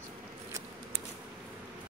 is